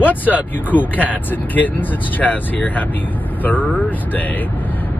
What's up, you cool cats and kittens? It's Chas here. Happy Thursday.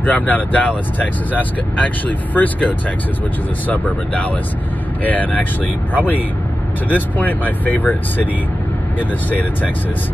Driving down to Dallas, Texas. Actually, Frisco, Texas, which is a suburb of Dallas. And actually, probably to this point, my favorite city in the state of Texas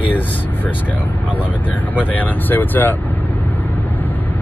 is Frisco. I love it there. I'm with Anna. Say what's up.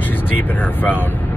She's deep in her phone.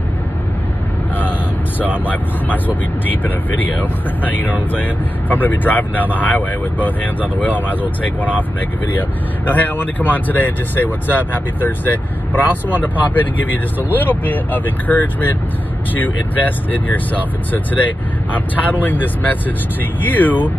Um, so I'm like, well, might as well be deep in a video. you know what I'm saying? If I'm going to be driving down the highway with both hands on the wheel, I might as well take one off and make a video. Now, hey, I wanted to come on today and just say what's up. Happy Thursday. But I also wanted to pop in and give you just a little bit of encouragement to invest in yourself. And so today, I'm titling this message to you,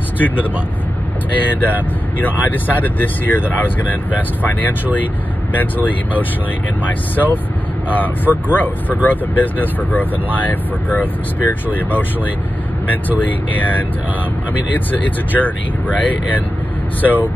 Student of the Month. And, uh, you know, I decided this year that I was going to invest financially, mentally, emotionally in myself uh, for growth, for growth in business, for growth in life, for growth spiritually, emotionally, mentally, and um, I mean it's a, it's a journey, right? And so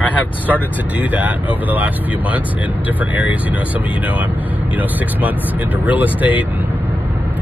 I have started to do that over the last few months in different areas. You know, some of you know I'm you know six months into real estate, and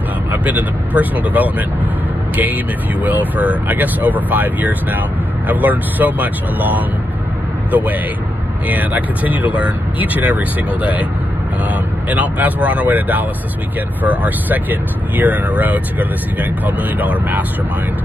um, I've been in the personal development game, if you will, for I guess over five years now. I've learned so much along the way, and I continue to learn each and every single day. Um, and as we're on our way to Dallas this weekend for our second year in a row to go to this event called Million Dollar Mastermind,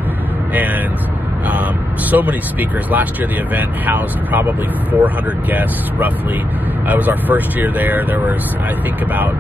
and um, so many speakers. Last year, the event housed probably 400 guests, roughly. Uh, it was our first year there. There was, I think, about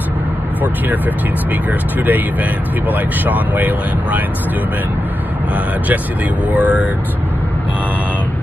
14 or 15 speakers, two-day event. People like Sean Whalen, Ryan Stewman, uh, Jesse Lee Ward, um,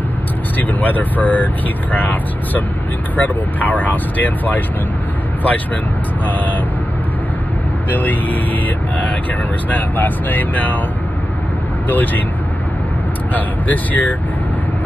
Stephen Weatherford, Keith Craft, some incredible powerhouses. Dan Fleischman. Fleischman, uh, Billy, uh, I can't remember his last name now, Billy Gene. Uh, this year,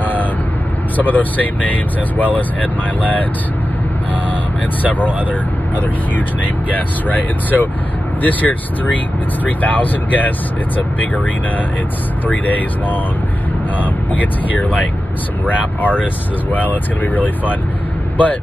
um, some of those same names, as well as Ed Mylett um, and several other other huge name guests, right? And so this year it's three it's three thousand guests. It's a big arena. It's three days long. Um, we get to hear like some rap artists as well. It's going to be really fun. But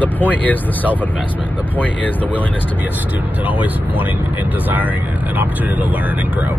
the point is the self-investment. The point is the willingness to be a student and always wanting and desiring an opportunity to learn and grow.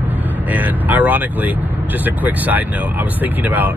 And ironically, just a quick side note, I was thinking about,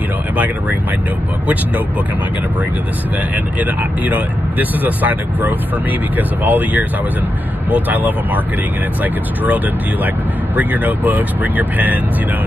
you know, am I going to bring my notebook? Which notebook am I going to bring to this event? And, it, you know, this is a sign of growth for me because of all the years I was in multi-level marketing and it's like it's drilled into you like bring your notebooks, bring your pens, you know,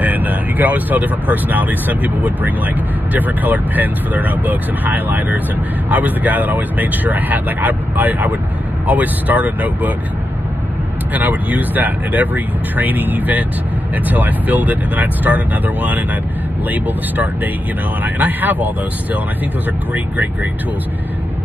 and uh, you could always tell different personalities. Some people would bring like different colored pens for their notebooks and highlighters, and I was the guy that always made sure I had like I I, I would always start a notebook, and I would use that at every training event until I filled it, and then I'd start another one, and I'd label the start date, you know, and I and I have all those still, and I think those are great, great, great tools.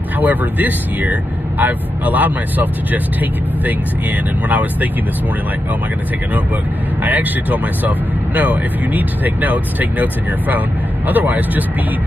However, this year I've allowed myself to just take things in. And when I was thinking this morning, like, oh, am I going to take a notebook? I actually told myself, no, if you need to take notes, take notes in your phone. Otherwise, just be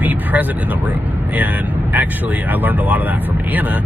be present in the room. And actually, I learned a lot of that from Anna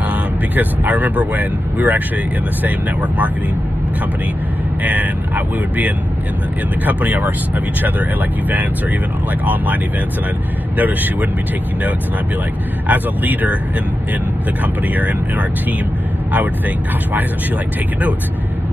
um, because I remember when we were actually in the same network marketing company and I, we would be in, in the in the company of our of each other at like events or even like online events, and I'd notice she wouldn't be taking notes, and I'd be like, as a leader in in the company or in, in our team, I would think, gosh, why isn't she like taking notes?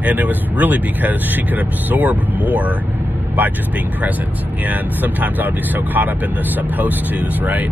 And it was really because she could absorb more by just being present. And sometimes I would be so caught up in the supposed tos, right?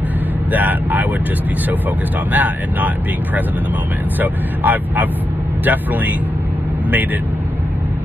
That I would just be so focused on that and not being present in the moment. And so I've, I've definitely made it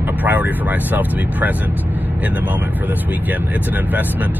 a priority for myself to be present in the moment for this weekend. It's an investment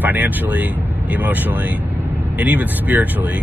financially, emotionally, and even spiritually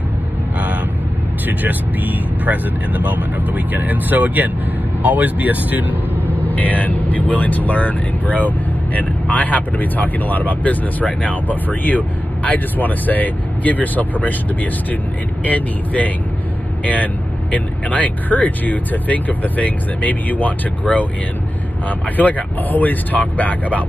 um, to just be present in the moment of the weekend. And so, again, always be a student and be willing to learn and grow. And I happen to be talking a lot about business right now, but for you, I just want to say give yourself permission to be a student in anything. And and and I encourage you to think of the things that maybe you want to grow in. Um, I feel like I always talk back about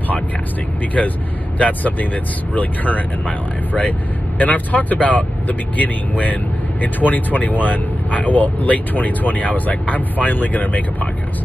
podcasting because that's something that's really current in my life, right? And I've talked about the beginning when in 2021, I, well, late 2020, I was like, I'm finally going to make a podcast,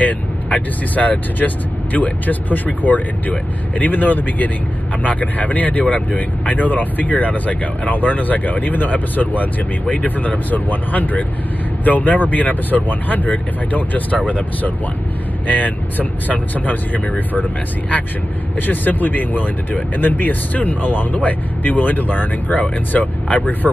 and I just decided to just do it. Just push record and do it. And even though in the beginning I'm not going to have any idea what I'm doing, I know that I'll figure it out as I go and I'll learn as I go. And even though episode one is going to be way different than episode 100, there'll never be an episode 100 if I don't just start with episode one. And some, some, sometimes you hear me refer to messy action. It's just simply being willing to do it. And then be a student along the way. Be willing to learn and grow. And so I refer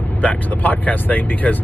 back to the podcast thing because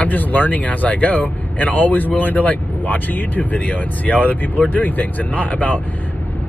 I'm just learning as I go and always willing to like watch a YouTube video and see how other people are doing things and not about,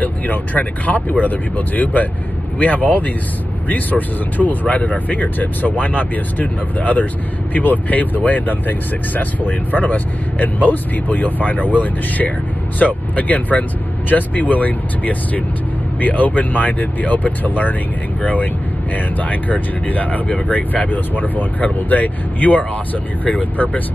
uh, you know, trying to copy what other people do, but we have all these resources and tools right at our fingertips. So why not be a student of the others? People have paved the way and done things successfully in front of us. And most people you'll find are willing to share. So again, friends, just be willing to be a student. Be open minded, be open to learning and growing. And I encourage you to do that. I hope you have a great, fabulous, wonderful, incredible day. You are awesome. You're created with purpose,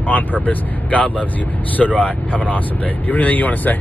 on purpose. God loves you. So do I. Have an awesome day. Do you have anything you want to say?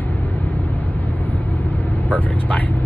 Perfect. Bye.